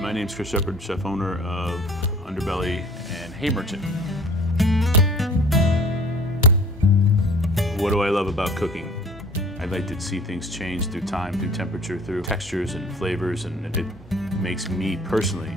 My name's Chris Shepherd, chef owner of Underbelly and Hay Merchant. What do I love about cooking? I like to see things change through time, through temperature, through textures and flavors, and it makes me personally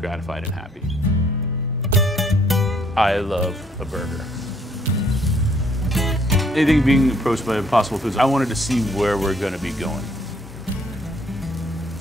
gratified and happy. I love a burger. Anything being approached by Impossible Foods, I wanted to see where we're going to be going.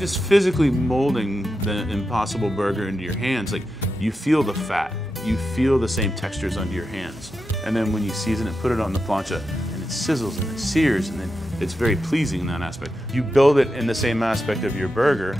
Just physically molding the Impossible Burger into your hands, like you feel the fat, you feel the same textures under your hands. And then when you season it, put it on the plancha, and it sizzles and it sears, and then it's very pleasing in that aspect. You build it in the same aspect of your burger,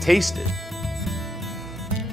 taste it.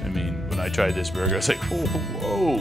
I mean, when I tried this burger, I was like, whoa, whoa,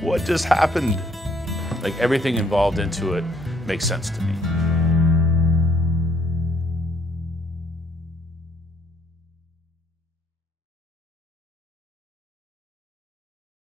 what just happened? Like everything involved into it makes sense to me.